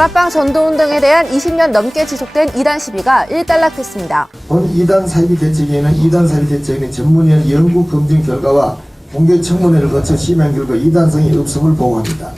다락방 전도운동에 대한 20년 넘게 지속된 이단 시비가 일단락됐습니다. 본 이단 사이비 대책위는 이단 사이비 대책의 전문위원 연구 검증 결과와 공개 청문회를 거쳐 심한 결과 이단성이 없음을 보고합니다.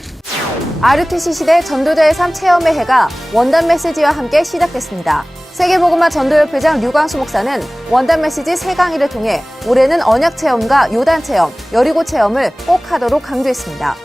RUTC 시대 전도자의 삶 체험의 해가 원단 메시지와 함께 시작됐습니다. 세계보고마 전도협회장 류광수 목사는 원단 메시지 세 강의를 통해 올해는 언약 체험과 요단 체험, 여리고 체험을 꼭 하도록 강조했습니다.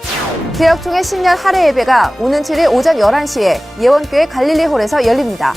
개혁총회 10년 할애 예배가 오는 7일 오전 11시에 예원교회 갈릴리홀에서 열립니다.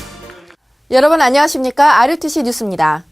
여러분 안녕하십니까? RUTC 뉴스입니다.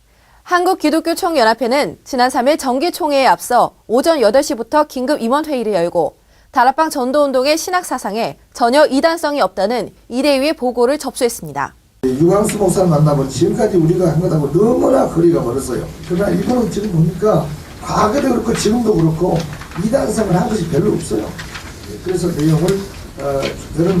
한국기독교총연합회는 지난 3일 정기총회에 앞서 오전 8시부터 긴급 임원회의를 열고 다락방 전도운동의 신학사상에 전혀 이단성이 없다는 이대위의 보고를 접수했습니다. 유광수 목사를 만나면 지금까지 우리가 한 것하고 너무나 거리가 멀었어요. 그러나 이분은 지금 보니까 과거도 그렇고 지금도 그렇고 이단성을 한 것이 별로 없어요. 예, 그래서 내용을 어, 저는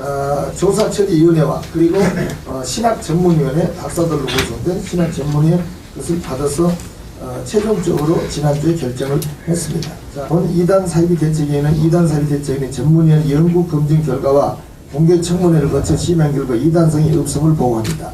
어, 조사처리위원회와 그리고 어, 신학전문위원회 박사들로 구성된 신학전문위원 것을 받아서 어, 최종적으로 지난주에 결정을 했습니다. 자, 본 이단 사이비 대책위는 이단 사이비 대책의 전문위원 연구 검증 결과와 공개 청문회를 거쳐 심한 결과 이단성이 없음을 보고합니다.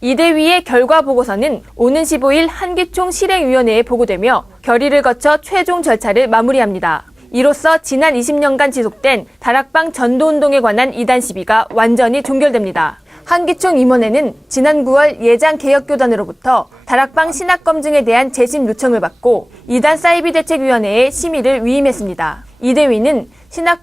이대위의 결과 보고서는 오는 15일 한기총 실행위원회에 보고되며 결의를 거쳐 최종 절차를 마무리합니다. 이로써 지난 20년간 지속된 다락방 전도운동에 관한 이단 시비가 완전히 종결됩니다. 한기총 임원회는 지난 9월 예장 개혁교단으로부터 다락방 신학 검증에 대한 재심 요청을 받고 이단 사이비 대책위원회에 심의를 위임했습니다. 이대위는 신학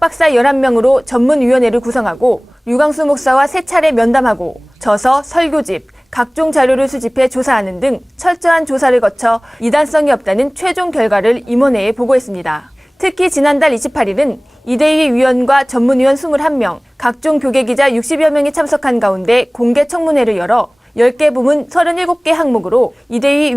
박사 11명으로 전문위원회를 구성하고 유광수 목사와 세 차례 면담하고 저서, 설교집, 각종 자료를 수집해 조사하는 등 철저한 조사를 거쳐 이단성이 없다는 최종 결과를 임원회에 보고했습니다. 특히 지난달 28일은 이대위 위원과 전문위원 21명, 각종 교계 기자 60여 명이 참석한 가운데 공개 청문회를 열어 10개 부문 37개 항목으로 이대위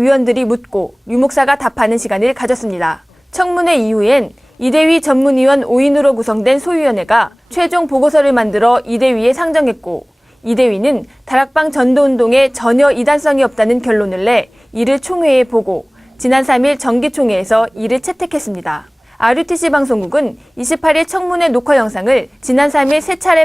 위원들이 묻고 류 목사가 답하는 시간을 가졌습니다. 청문회 이후엔 이대위 전문위원 5인으로 구성된 소위원회가 최종 보고서를 만들어 이대위에 상정했고 이대위는 다락방 전도운동에 전혀 이단성이 없다는 결론을 내 이를 총회에 보고 지난 3일 정기총회에서 이를 채택했습니다. RUTC 방송국은 28일 청문회 녹화 영상을 지난 3일 세 차례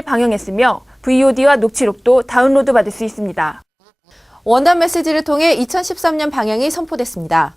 방영했으며 VOD와 녹취록도 다운로드 받을 수 있습니다. 원단 메시지를 통해 2013년 방향이 선포됐습니다.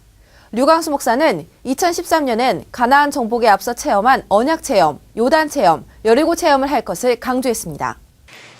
류광수 목사는 2013년엔 가나안 정복에 앞서 체험한 언약 체험, 요단 체험, 여리고 체험을 할 것을 강조했습니다.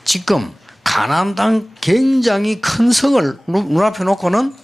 지금 가나안 땅 굉장히 큰 성을 눈- 눈앞에 놓고는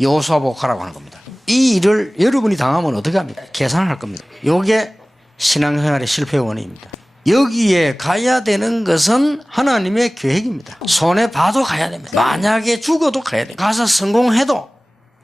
여호수아복하라고 하는 겁니다. 이 일을 여러분이 당하면 어떻게 합니까? 계산할 겁니다. 요게 신앙생활의 실패의 원인입니다. 여기에 가야 되는 것은 하나님의 계획입니다. 손해 봐도 가야 됩니다. 만약에 죽어도 가야 됩니다. 가서 성공해도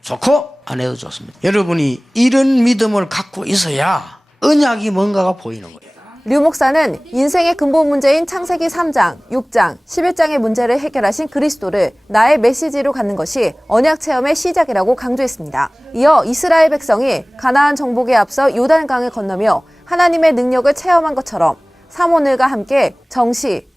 좋고 안 해도 좋습니다. 여러분이 이런 믿음을 갖고 있어야 언약이 뭔가가 보이는 거예요. 류 목사는 인생의 근본 문제인 창세기 3장, 6장, 11장의 문제를 해결하신 그리스도를 나의 메시지로 갖는 것이 언약 체험의 시작이라고 강조했습니다. 이어 이스라엘 백성이 가나안 정복에 앞서 요단강을 건너며 하나님의 능력을 체험한 것처럼 사모늘과 함께 정시,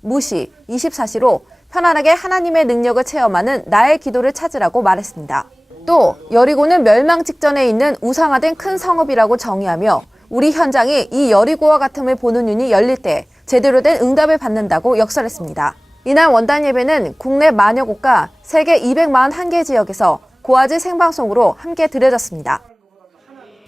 무시, 24시로 편안하게 하나님의 능력을 체험하는 나의 기도를 찾으라고 말했습니다. 또 여리고는 멸망 직전에 있는 우상화된 큰 성읍이라고 정의하며 우리 현장이 이 여리고와 같음을 보는 눈이 열릴 때 제대로 된 응답을 받는다고 역설했습니다. 이날 원단 예배는 국내 곳과 세계 241개 지역에서 고화질 생방송으로 함께 드려졌습니다.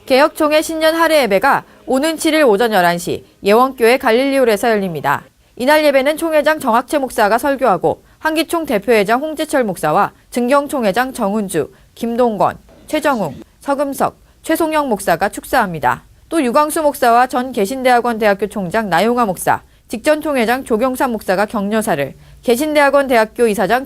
개혁총회 신년 할애 예배가 오는 7일 오전 11시 예원교회 갈릴리홀에서 열립니다. 이날 예배는 총회장 정학채 목사가 설교하고 한기총 대표회장 홍재철 목사와 증경총회장 정은주, 김동건, 최정웅, 서금석, 최송영 목사가 축사합니다. 또 유광수 목사와 전 개신대학원 대학교 총장 나용화 목사, 직전 총회장 조경삼 목사가 격려사를, 개신대학원 대학교 이사장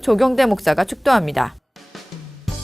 조경대 목사가 축도합니다.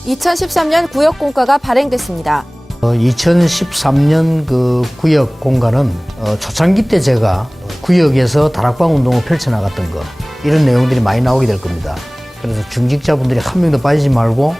2013년 구역 공과가 발행됐습니다. 2013년 그 구역 공간은 어, 초창기 때 제가 구역에서 다락방 운동을 펼쳐나갔던 거 이런 내용들이 많이 나오게 될 겁니다. 그래서 중직자분들이 한 명도 빠지지 말고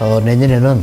어, 내년에는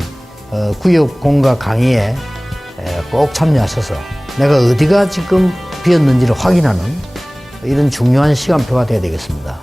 어, 구역 공가 강의에 에, 꼭 참여하셔서 내가 어디가 지금 비었는지를 확인하는 이런 중요한 시간표가 되어야 되겠습니다.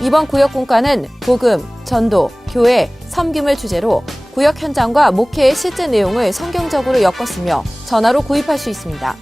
이번 구역 공과는 복음, 전도, 교회, 섬김을 주제로 구역 현장과 목회의 실제 내용을 성경적으로 엮었으며 전화로 구입할 수 있습니다.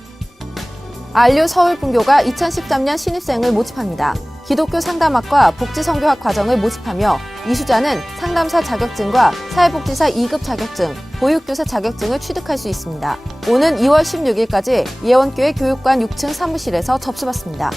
안류 서울 분교가 2013년 신입생을 모집합니다. 기독교 상담학과 복지성교학 과정을 모집하며 이수자는 상담사 자격증과 사회복지사 2급 자격증, 보육교사 자격증을 취득할 수 있습니다. 오는 2월 16일까지 예원교회 교육관 6층 사무실에서 접수받습니다.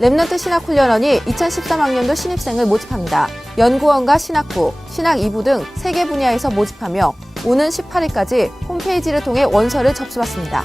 랩넌트 신학훈련원이 2013학년도 신입생을 모집합니다. 연구원과 신학부, 신학 2부 등 3개 분야에서 모집하며 오는 18일까지 홈페이지를 통해 원서를 접수받습니다.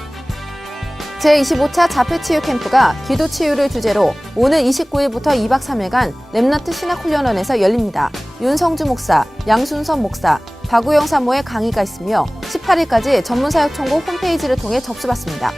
제25차 자폐치유 캠프가 기도치유를 주제로 오는 29일부터 2박 3일간 랩너트 신학훈련원에서 열립니다. 윤성주 목사, 양순선 목사, 박우영 사모의 강의가 있으며 18일까지 전문사역 총국 홈페이지를 통해 접수받습니다.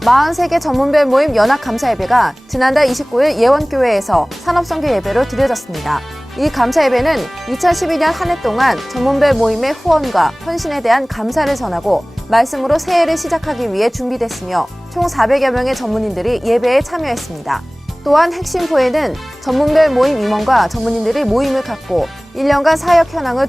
43개 전문별 모임 연합감사예배가 지난달 29일 예원교회에서 산업선교 예배로 드려졌습니다. 이 감사예배는 2012년 한 해 동안 전문별 모임의 후원과 헌신에 대한 감사를 전하고 말씀으로 새해를 시작하기 위해 준비됐으며 총 400여 명의 전문인들이 예배에 참여했습니다. 또한 핵심 포에는 전문별 모임 임원과 전문인들이 모임을 갖고 1년간 사역 현황을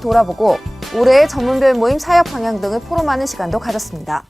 돌아보고 올해의 전문별 모임 사역 방향 등을 포럼하는 시간도 가졌습니다.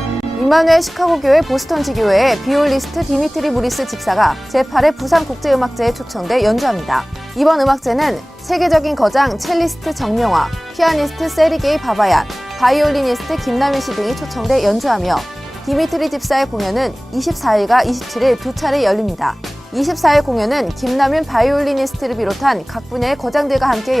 이마누엘 시카고 교회 보스턴 지교회의 비올리스트 디미트리 무리스 집사가 제8회 부산국제음악제에 초청돼 연주합니다. 이번 음악제는 세계적인 거장 첼리스트 정명화, 피아니스트 세리게이 바바얀, 바이올리니스트 김남일 씨 등이 초청돼 연주하며 디미트리 집사의 공연은 24일과 27일 두 차례 열립니다. 24일 공연은 김남윤 바이올리니스트를 비롯한 각 분야의 거장들과 함께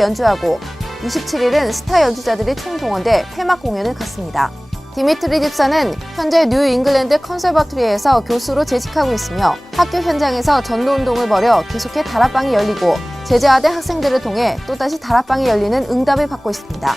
연주하고 27일은 스타 연주자들이 총동원돼 폐막 공연을 갖습니다. 디미트리 집사는 현재 뉴 잉글랜드 컨설버트리에서 교수로 재직하고 있으며 학교 현장에서 전도운동을 벌여 계속해 다락방이 열리고 제자화된 학생들을 통해 또다시 다락방이 열리는 응답을 받고 있습니다.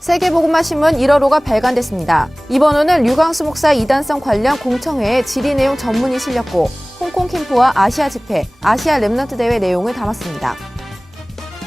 세계보고마 신문 1월호가 발간됐습니다. 이번 호는 류광수 목사 이단성 관련 공청회의 질의 내용 전문이 실렸고 홍콩 캠프와 아시아 집회, 아시아 랩넌트 대회 내용을 담았습니다.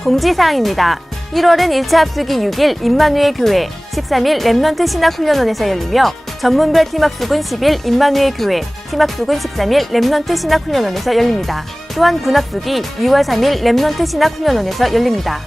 공지사항입니다. 1월은 1차 합숙이 6일 임마누엘 교회, 13일 랩넌트 신학훈련원에서 열리며 전문별 팀합숙은 10일 임마누엘 교회, 팀합숙은 13일 랩넌트 신학훈련원에서 열립니다. 또한 군합숙이 2월 3일 랩넌트 신학훈련원에서 열립니다.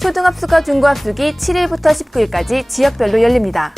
초등합숙과 중고합숙이 7일부터 19일까지 지역별로 열립니다.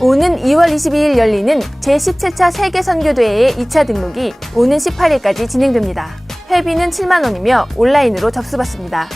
오는 2월 22일 열리는 제17차 세계선교대회의 2차 등록이 오는 18일까지 진행됩니다. 회비는 7만원이며 온라인으로 접수받습니다.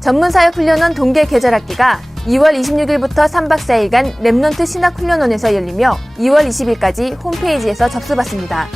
전문사역훈련원 동계 계절학기가 2월 26일부터 3박 4일간 랩넌트 신학훈련원에서 열리며 2월 20일까지 홈페이지에서 접수받습니다.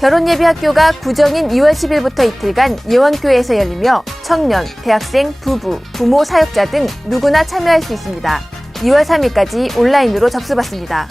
결혼예비학교가 구정인 2월 10일부터 이틀간 예원교회에서 열리며 청년, 대학생, 부부, 부모, 사역자 등 누구나 참여할 수 있습니다. 2월 3일까지 온라인으로 접수받습니다.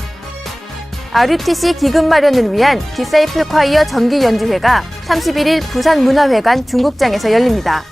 RUTC 기금 마련을 위한 디사이플 콰이어 정기 연주회가 31일 부산문화회관 중국장에서 열립니다.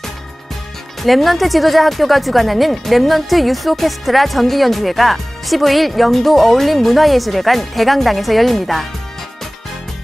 랩넌트 지도자 학교가 주관하는 랩넌트 유스 오케스트라 정기 연주회가 15일 영도 어울림 문화예술회관 대강당에서 열립니다.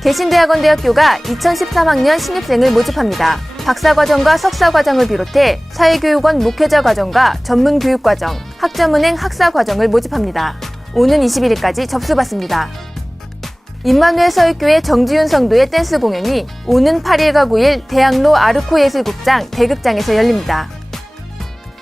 개신대학원대학교가 2013학년 신입생을 모집합니다. 박사과정과 석사과정을 비롯해 사회교육원 목회자 과정과 전문교육과정, 학점은행 학사과정을 모집합니다. 오는 21일까지 접수받습니다. 임마누엘 서울교회 정지윤 성도의 댄스 공연이 오는 8일과 9일 대학로 아르코 예술극장 대극장에서 열립니다.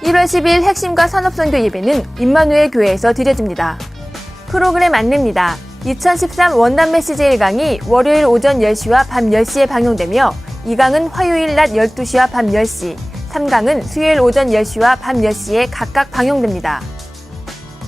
1월 10일 핵심과 산업선교 예배는 임마누엘 교회에서 드려집니다. 프로그램 안내입니다. 2013 원단 메시지 1강이 월요일 오전 10시와 밤 10시에 방영되며 2강은 화요일 낮 12시와 밤 10시, 3강은 수요일 오전 10시와 밤 10시에 각각 방영됩니다.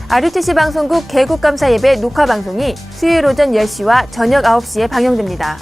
RUTC 방송국 개국감사 예배 녹화 방송이 수요일 오전 10시와 저녁 9시에 방영됩니다.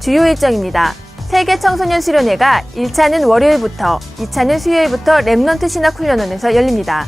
주요 일정입니다. 세계 청소년 수련회가 1차는 월요일부터, 2차는 수요일부터 랩넌트 신학훈련원에서 열립니다.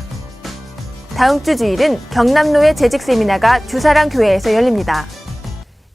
다음 주 주일은 경남로의 재직 세미나가 주사랑 교회에서 열립니다.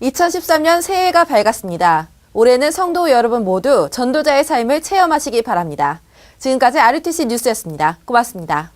2013년 새해가 밝았습니다. 올해는 성도 여러분 모두 전도자의 삶을 체험하시기 바랍니다. 지금까지 RUTC 뉴스였습니다. 고맙습니다.